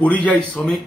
পরিযায়ী শ্রমিক,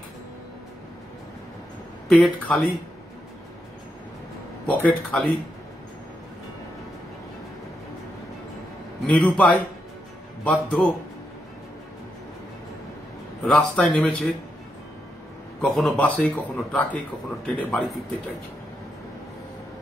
পেট খালি, পকেট খালি, নিরুপায়, বাধ্য, রাস্তায় নেমেছে, কখনো বাসে, কখনো ট্রাকে, কখনো ট্রেনে বাড়ি ফিরতে চাইছে।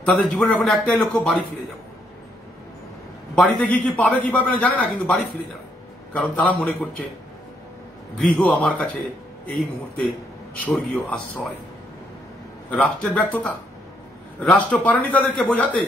তাদের জীবনের এখন একটাই লক্ষ্য, বাড়ি ফিরে যাব বাড়িতে গিয়ে কি পাবে কি পাবে না জানে না, কিন্তু বাড়ি ফিরে যাবে। কারণ তারা মনে করছে গৃহ আমার কাছে এই মুহূর্তে স্বর্গীয় আশ্রয়। রাষ্ট্রের ব্যর্থতা। রাষ্ট্র পারেনি তাদেরকে বোঝাতে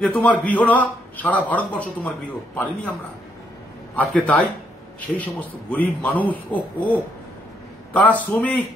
যে তোমার গৃহ না, সারা ভারতবর্ষ তোমার গৃহ পারিনি আমরা। আজকে তাই সেই সমস্ত গরিব মানুষ ও ও তারা শ্রমিক,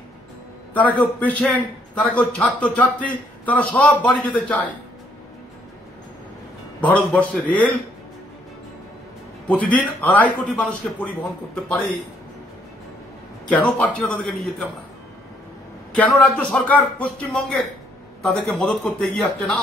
তারা কেউ পেশেন্ট, তারা কেউ ছাত্র ছাত্রী তারা সব বাড়ি যেতে চায়। ভারতবর্ষে রেল প্রতিদিন আড়াই কোটি মানুষকে পরিবহন করতে পারে। কেন পারছি না তাদেরকে নিয়ে যেতে আমরা? কেন রাজ্য সরকার পশ্চিমবঙ্গের তাদেরকে মদত করতে এগিয়ে আসছে না?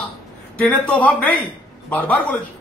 ট্রেনের তো অভাব নেই। বারবার বলেছি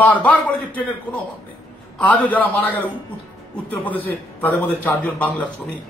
বারবার বলেছি ট্রেনের কোনো অভাব নেই। আজও যারা মারা গেল উত্তরপ্রদেশে, তাদের মধ্যে চারজন বাংলার শ্রমিক।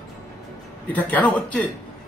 এটা কেন হচ্ছে?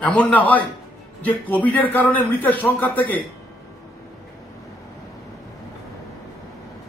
এমন না হয় যে কোভিডের কারণে মৃতের সংখ্যা থেকে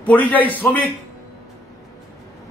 পরিযায়ী শ্রমিক,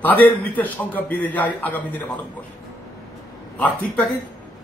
তাদের মৃতের সংখ্যা বেড়ে যায় আগামী দিনে ভারতবর্ষে। আর্থিক প্যাকেজ?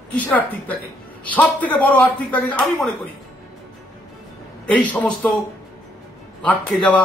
কিসের আর্থিক প্যাকেজ? সব থেকে বড় আর্থিক প্যাকেজ আমি মনে করি, এই সমস্ত আটকে যাওয়া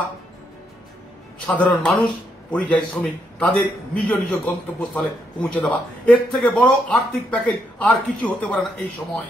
সাধারণ মানুষ, পরিযায়ী শ্রমিক, তাদের নিজ নিজ গন্তব্যস্থলে পৌঁছে দেওয়া। এর থেকে বড় আর্থিক প্যাকেজ আর কিছু হতে পারে না এই সময়।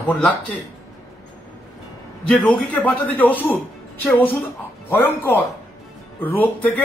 এমন লাগছে যে রোগীকে বাঁচাতে যে ওষুধ, সে ওষুধ ভয়ঙ্কর। রোগ থেকে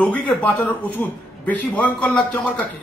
রোগীকে বাঁচানোর ওষুধ বেশি ভয়ঙ্কর লাগছে আমার কাছে।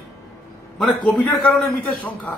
মানে কোভিডের কারণে মৃতের সংখ্যা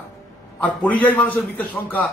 আর পরিযায়ী মানুষের মৃতের সংখ্যা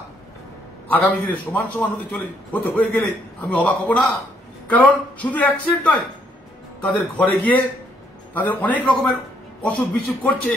আগামী দিনে সমান সমান হতে চলে, হতে হয়ে গেলে আমি অবাক হব না। কারণ শুধু অ্যাক্সিডেন্ট নয়, তাদের ঘরে গিয়ে তাদের অনেক রকমের অসুখ বিসুখ করছে।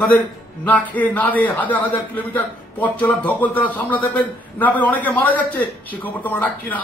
তাদের না খেয়ে, না দিয়ে হাজার হাজার কিলোমিটার পথ চলার ধকল তারা সামলাতে পেন না পেরে অনেকে মারা যাচ্ছে, সে খবর তোমরা রাখছি না।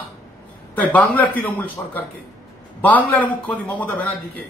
তাই বাংলার তৃণমূল সরকারকে, বাংলার মুখ্যমন্ত্রী মমতা ব্যানার্জিকে,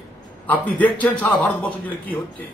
আপনি দেখছেন সারা ভারতবর্ষ জুড়ে কি হচ্ছে।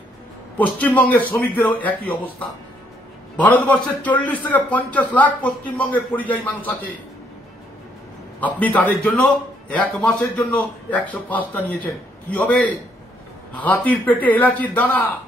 পশ্চিমবঙ্গের শ্রমিকদেরও একই অবস্থা। ভারতবর্ষের চল্লিশ থেকে পঞ্চাশ লাখ পশ্চিমবঙ্গের পরিযায়ী মানুষ আছে। আপনি তাদের জন্য এক মাসের জন্য একশো পাঁচটা নিয়েছেন। কি হবে? হাতির পেটে এলাচির দানা।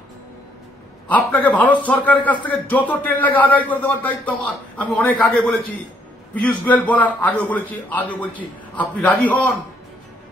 আপনাকে ভারত সরকারের কাছ থেকে যত ট্রেন লাগে আদায় করে দেওয়ার দায়িত্ব আমার। আমি অনেক আগে বলেছি, পীযূষ গোয়েল বলার আগেও বলেছি, আজও বলছি, আপনি রাজি হন।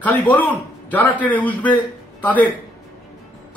খালি বলুন, যারা ট্রেনে উঠবে, তাদের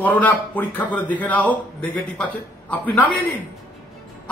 করোনা পরীক্ষা করে দেখে না হোক নেগেটিভ আছে। আপনি নামিয়ে নিন।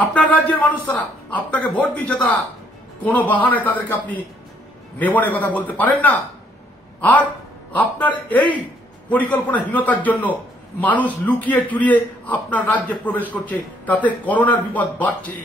আপনার রাজ্যের মানুষ তারা, আপনাকে ভোট দিচ্ছে তারা। কোন বাহানায় তাদেরকে আপনি নেবনের কথা বলতে পারেন না। আর আপনার এই পরিকল্পনাহীনতার জন্য মানুষ লুকিয়ে চুরিয়ে আপনার রাজ্যে প্রবেশ করছে, তাতে করোনার বিপদ বাড়ছে।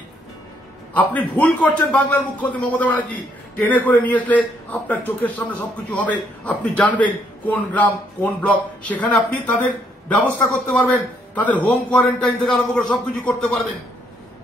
আপনি ভুল করছেন বাংলার মুখ্যমন্ত্রী মমতা ব্যানার্জি। ট্রেনে করে নিয়ে আসলে আপনার চোখের সামনে সবকিছু হবে। আপনি জানবেন কোন গ্রাম, কোন ব্লক, সেখানে আপনি তাদের ব্যবস্থা করতে পারবেন, তাদের হোম কোয়ারেন্টাইন থেকে আরম্ভ করে সবকিছু করতে পারবেন।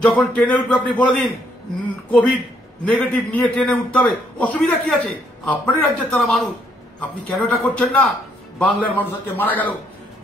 যখন ট্রেনে উঠবে, আপনি বলে দিন কোভিড নেগেটিভ নিয়ে ট্রেনে উঠতে হবে। অসুবিধা কি আছে? আপনারই রাজ্যের তারা মানুষ। আপনি কেন এটা করছেন না? বাংলার মানুষ আজকে মারা গেল।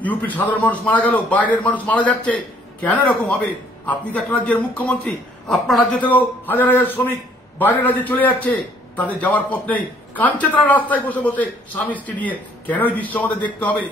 ইউপির সাধারণ মানুষ মারা গেল, বাইরের মানুষ মারা যাচ্ছে। কেন এরকম হবে? আপনি তো একটা রাজ্যের মুখ্যমন্ত্রী। আপনার রাজ্য থেকেও হাজার হাজার শ্রমিক বাইরের রাজ্যে চলে যাচ্ছে। তাদের যাওয়ার পথ নেই। কাঁদছে তারা রাস্তায় বসে বসে স্বামী স্ত্রী নিয়ে কেন এই দৃশ্য আমাদের দেখতে হবে?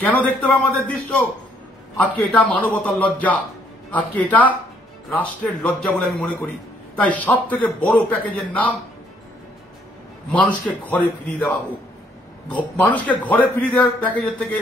কেন দেখতে হবে আমাদের দৃশ্য? আজকে এটা মানবতার লজ্জা। আজকে এটা রাষ্ট্রের লজ্জা বলে আমি মনে করি। তাই সব থেকে বড় প্যাকেজের নাম, মানুষকে ঘরে ফিরিয়ে দেওয়া হোক। মানুষকে ঘরে ফিরিয়ে দেওয়ার প্যাকেজের থেকে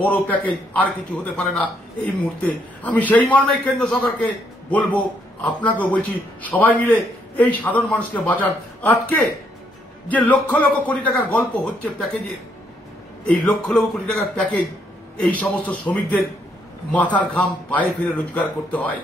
বড় প্যাকেজ আর কিছু হতে পারে না এই মুহূর্তে। আমি সেই মর্মে কেন্দ্র সরকারকে বলব আপনাকে বলছি, সবাই মিলে এই সাধারণ মানুষকে বাঁচান। আজকে যে লক্ষ লক্ষ কোটি টাকার গল্প হচ্ছে প্যাকেজের এই লক্ষ লক্ষ কোটি টাকার প্যাকেজ এই সমস্ত শ্রমিকদের মাথার ঘাম পায়ে ফেলে রোজগার করতে হয়।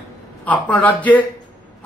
আপনার রাজ্যে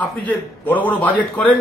আপনি যে বড় বড় বাজেট করেন,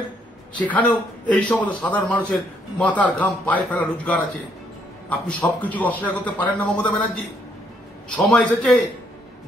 সেখানেও এই সমস্ত সাধারণ মানুষের মাথার ঘাম পায়ে ফেলা রোজগার আছে। আপনি সবকিছু অস্বীকার করতে পারেন না, মমতা ব্যানার্জি। সময় এসেছে।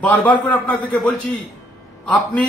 বারবার করে আপনাদেরকে বলছি, আপনি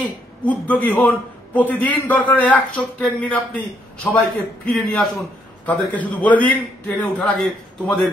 উদ্যোগী হন, প্রতিদিন দরকারে একশো ট্রেন নিন আপনি, সবাইকে ফিরে নিয়ে আসুন। তাদেরকে শুধু বলে দিন, ট্রেনে ওঠার আগে তোমাদের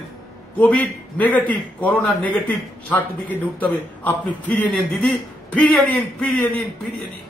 covid negative, corona negative certificate উঠতে হবে। আপনি ফিরিয়ে নিন, দিদি। ফিরিয়ে নিন ফিরিয়ে নিন ফিরিয়ে নিন।